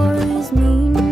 Stories mean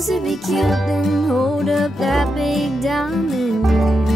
Cause it'd be cute, then hold up that big diamond ring.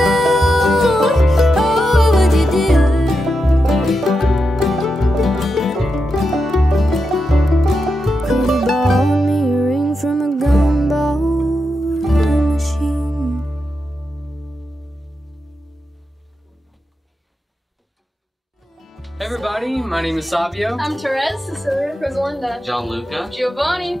Hey everybody, my name is Savio. I'm Therese, Cecilia, Rosalinda, Gianluca, Giovanni.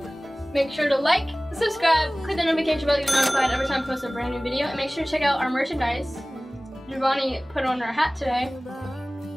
Make sure to like, subscribe, click the notification bell to get notified every time I post a brand new video, and make sure to check out our merchandise. Giovanni put on our hat today.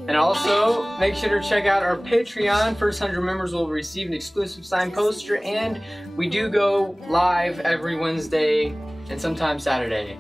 And also, make sure to check out our Patreon. First 100 members will receive an exclusive signed poster, and we do go live every Wednesday and sometimes Saturday.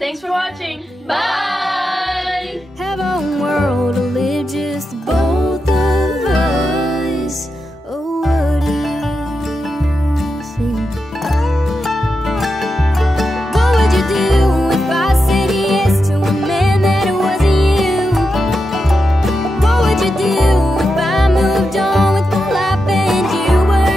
Thanks for watching. Bye! just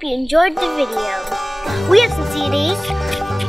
guys, hope you enjoyed the video. We have some CDs.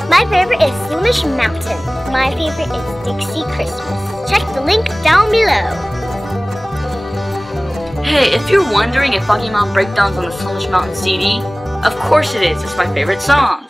My favorite is Slumish Mountain. My favorite is Dixie Christmas. Check the link down below. Hey, if you're wondering if Foggy Mountain Breakdown's on the Slumish Mountain CD, of course it is. It's my favorite song.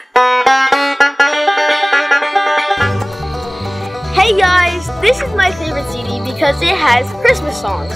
Hey guys, this is my favorite CD because it has Christmas songs.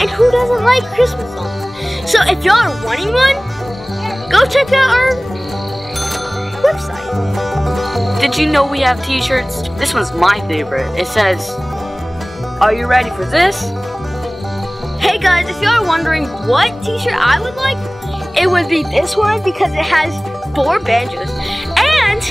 And who doesn't like Christmas songs? So if y'all are wanting one, go check out our website. Did you know we have t-shirts? This one's my favorite. It says, Are you ready for this? Hey guys, if y'all are wondering what t-shirt I would like, it would be this one because it has four banjos. And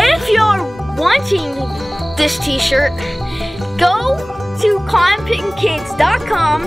if are wanting this t-shirt, go to cottonpickinkids.com.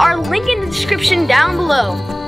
Our link in the description down below.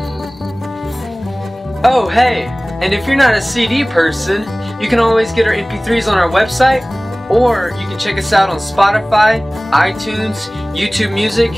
Oh, hey, and if you're not a CD person, you can always get our MP3s on our website, or you can check us out on Spotify, iTunes, YouTube Music,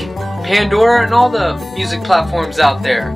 Pandora, and all the music platforms out there.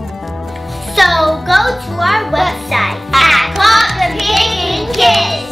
So go to our website at in kids.